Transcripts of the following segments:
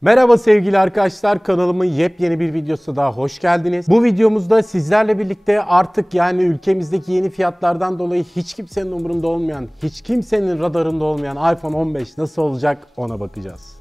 Merhaba sevgili arkadaşlar kanalımın yepyeni bir videosu daha hoş geldiniz. Bu videomuzda sizlerle birlikte artık yani ülkemizdeki yeni fiyatlardan dolayı hiç kimsenin umurunda olmayan, hiç kimsenin radarında olmayan iPhone 15 nasıl olacak ona bakacağız.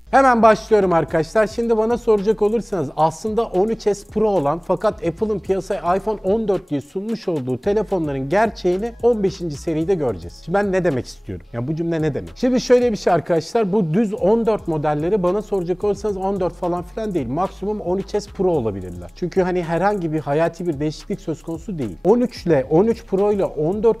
Hemen başlıyorum arkadaşlar. Şimdi bana soracak olursanız aslında 13s Pro olan fakat Apple'ın piyasaya iPhone 14 diye sunmuş olduğu telefonların gerçeğini 15. seride göreceğiz. Şimdi ben ne demek istiyorum? Ya bu cümle ne demek? Şimdi şöyle bir şey arkadaşlar. Bu düz 14 modelleri bana soracak olursanız 14 falan filan değil. Maksimum 13s Pro olabilirler. Çünkü hani herhangi bir hayati bir değişiklik söz konusu değil. 13 ile 13 Pro ile 14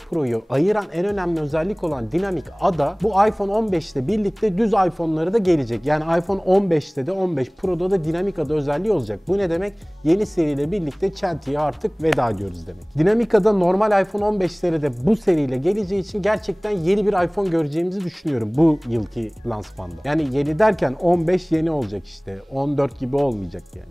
Pro'yu ayıran en önemli özellik olan dinamik ada bu iPhone 15 ile birlikte düz iPhone'ları da gelecek. Yani yani iPhone 15'te de 15 Pro'da da dinamik ada özelliği olacak. Bu ne demek? Yeni seriyle birlikte Chanti'ye artık veda ediyoruz demek. Dinamik ada normal iPhone 15'lere de bu seriyle geleceği için gerçekten yeni bir iPhone göreceğimizi düşünüyorum bu yılki lansmanda. Yani yeni derken 15 yeni olacak işte. 14 gibi olmayacak yani.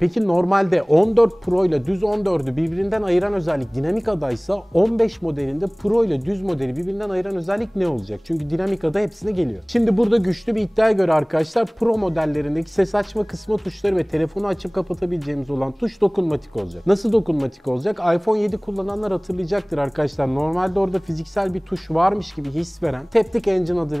Peki normalde 14 Pro ile düz 14'ü birbirinden ayıran özellik dinamik adaysa 15 modelinde Pro ile düz modeli birbirinden ayıran özellik ne olacak? Çünkü dinamik ada hepsine geliyor. Şimdi burada güçlü bir iddiaya göre arkadaşlar Pro modellerindeki ses açma kısmı tuşları ve telefonu açıp kapatabileceğimiz olan tuş dokunmatik olacak. Nasıl dokunmatik olacak? iPhone 7 kullananlar hatırlayacaktır arkadaşlar. Normalde orada fiziksel bir tuş varmış gibi his veren Taptic Engine adı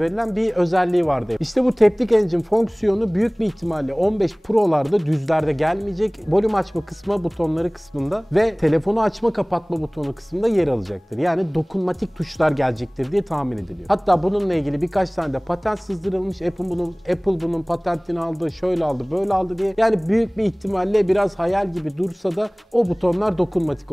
verilen bir özelliği vardı. İşte bu Taptic Engine fonksiyonu büyük bir ihtimalle 15 Pro'larda düzlerde gelmeyecek. Volüm açma kısmı butonları kısmında ve telefonu açma kapatma butonu kısmında yer alacaktır. Yani dokunmatik tuşlar gelecektir diye tahmin ediliyor. Hatta bununla ilgili birkaç tane de patent sızdırılmış. Apple bunun Apple bunun patentini aldı, şöyle aldı, böyle aldı diye. Yani büyük bir ihtimalle biraz hayal gibi dursa da o butonlar dokunmatik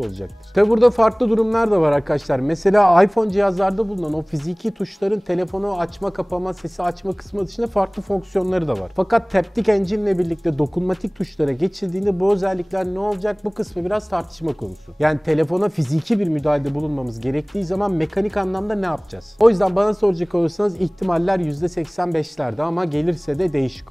olacaktır. Tabi burada farklı durumlar da var arkadaşlar. Mesela iPhone cihazlarda bulunan o fiziki tuşların telefonu açma, kapama, sesi açma kısmı dışında farklı fonksiyonları da var. Fakat Taptic Engine ile birlikte dokunmatik tuşlara geçildiğinde bu özellikler ne olacak? Bu kısmı biraz tartışma konusu. Yani telefona fiziki bir müdahalede bulunmamız gerektiği zaman mekanik anlamda ne yapacağız? O yüzden bana soracak olursanız ihtimaller %85'lerde ama gelirse de değişik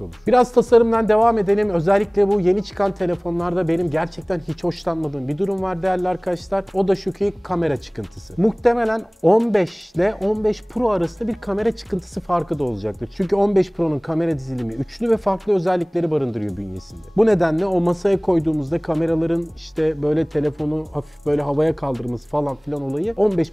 olur. Biraz tasarımdan devam edelim. Özellikle bu yeni çıkan telefonlarda benim gerçekten hiç hoşlanmadığım bir durum var değerli arkadaşlar. O da şu ki kamera çıkıntısı. Muhtemelen 15 ile 15 Pro arasında bir kamera çıkıntısı farkı da olacaktır. Çünkü 15 Pro'nun kamera dizilimi üçlü ve farklı özellikleri barındırıyor bünyesinde. Bu nedenle o masaya koyduğumuzda kameraların işte böyle telefonu hafif böyle havaya kaldırması falan filan olayı 15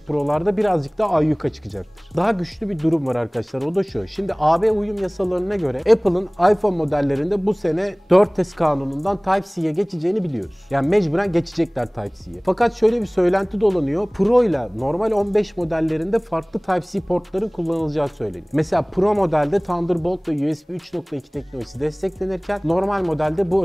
Pro'larda birazcık daha ayyuka çıkacaktır. Daha güçlü bir durum var arkadaşlar. O da şu. Şimdi AB uyum yasalarına göre Apple'ın iPhone modellerinde bu sene 4S kanunundan Type-C'ye geçeceğini biliyoruz. Yani mecburen geçecekler Type-C'ye. Fakat şöyle bir söylenti dolanıyor. Pro ile normal 15 modellerinde farklı Type-C portların kullanılacağı söyleniyor. Mesela Pro modelde Thunderbolt ve USB 3.2 teknolojisi desteklenirken normal modelde bu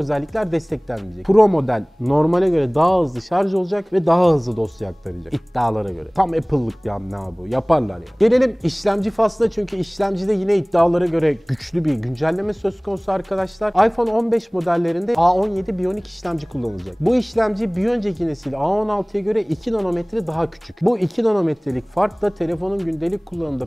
özellikler desteklenmeyecek. Pro model normale göre daha hızlı şarj olacak ve daha hızlı dosya aktaracak iddialara göre. Tam Apple'lık bir hamle bu. Yaparlar ya. Gelelim işlemci faslına çünkü işlemcide yine iddialara göre güçlü bir güncelleme söz konusu arkadaşlar. iPhone 15 modellerinde A17 Bionic işlemci kullanılacak. Bu işlemci bir önceki nesil A16'ya göre 2 nanometre daha küçük. Bu 2 nanometrelik fark da telefonun gündelik kullanımda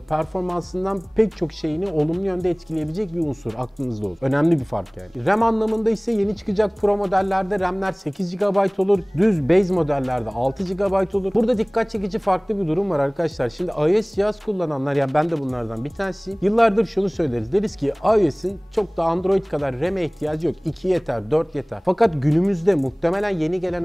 performansından pek çok şeyini olumlu yönde etkileyebilecek bir unsur. Aklınızda olsun. Önemli bir fark yani. RAM anlamında ise yeni çıkacak Pro modellerde RAM'ler 8 GB olur. Düz base modellerde 6 GB olur. Burada dikkat çekici farklı bir durum var arkadaşlar. Şimdi iOS cihaz kullananlar yani ben de bunlardan bir tanesiyim. Yıllardır şunu söyleriz. Deriz ki iOS'in çok da Android kadar RAM'e ihtiyacı yok. 2 yeter, 4 yeter. Fakat günümüzde muhtemelen yeni gelen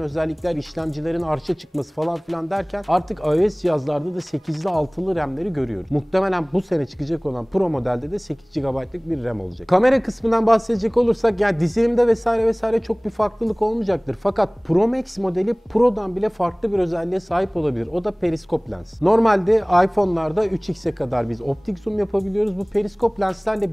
özellikler işlemcilerin arşa çıkması falan filan derken artık iOS cihazlarda da 8'li 6'lı RAM'leri görüyoruz. Muhtemelen bu sene çıkacak olan Pro modelde de 8 GB'lık bir RAM olacak. Kamera kısmından bahsedecek olursak yani dizilimde vesaire vesaire çok bir farklılık olmayacaktır. Fakat Pro Max modeli Pro'dan bile farklı bir özelliğe sahip olabilir. O da periskop lens. Normalde iPhone'larda 3x'e kadar biz optik zoom yapabiliyoruz. Bu periskop lenslerle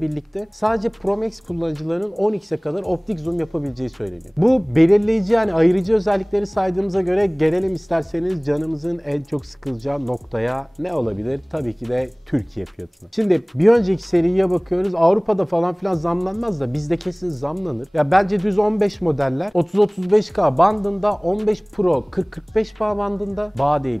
birlikte sadece Pro Max kullanıcılarının 10x'e kadar optik zoom yapabileceği söyleniyor. Bu belirleyici yani ayırıcı özellikleri saydığımıza göre gelelim isterseniz canımızın en çok sıkılacağı noktaya ne olabilir? Tabii ki de Türkiye fiyatına. Şimdi bir önceki seriye bakıyoruz. Avrupa'da falan filan zamlanmaz da bizde kesin zamlanır. Ya bence düz 15 modeller 30-35K bandında 15 Pro 40-45K bandında bağ değil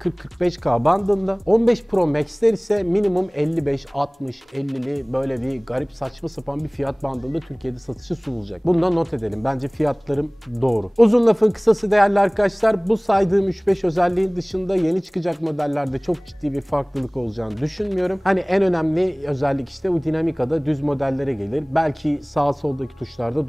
40-45K bandında 15 Pro Max'ler ise minimum 55, 60, 50'li böyle bir garip saçma sapan bir fiyat fiyat bandında Türkiye'de satışı sunulacak. Bunu da not edelim. Bence fiyatlarım doğru. Uzun lafın kısası değerli arkadaşlar bu saydığım 3-5 özelliğin dışında yeni çıkacak modellerde çok ciddi bir farklılık olacağını düşünmüyorum. Hani en önemli özellik işte bu dinamikada düz modellere gelir. Belki sağ soldaki tuşlarda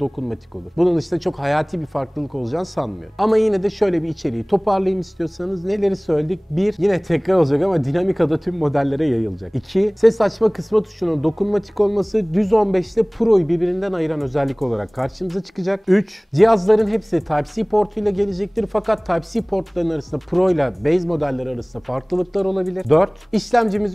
dokunmatik olur. Bunun dışında çok hayati bir farklılık olacağını sanmıyorum. Ama yine de şöyle bir içeriği toparlayayım istiyorsanız neleri söyledik? Bir, yine tekrar olacak ama dinamikada tüm modellere yayılacak. İki, ses açma kısma tuşunun dokunmatik olması düz 15 ile Pro'yu birbirinden ayıran özellik olarak karşımıza çıkacak. 3. Cihazların hepsi Type-C portuyla gelecektir fakat Type-C portlarının arasında Pro ile Base modeller arasında farklılıklar olabilir. 4. İşlemcimiz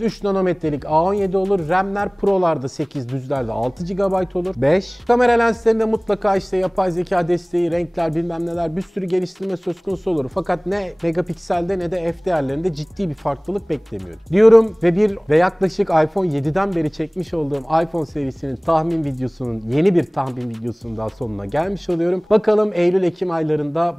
3 nanometrelik A17 olur. RAM'ler Pro'larda 8, düzlerde 6 GB olur. 5. Kamera lenslerinde mutlaka işte yapay zeka desteği, renkler bilmem neler bir sürü geliştirme söz konusu olur. Fakat ne megapikselde ne de f değerlerinde ciddi bir farklılık beklemiyorum. Diyorum ve bir ve yaklaşık iPhone 7'den beri çekmiş olduğum iPhone serisinin tahmin videosunun yeni bir tahmin videosunun daha sonuna gelmiş oluyorum. Bakalım Eylül-Ekim aylarında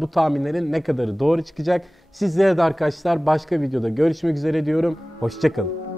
bu tahminlerin ne kadarı doğru çıkacak. Sizlere de arkadaşlar başka videoda görüşmek üzere diyorum. Hoşçakalın.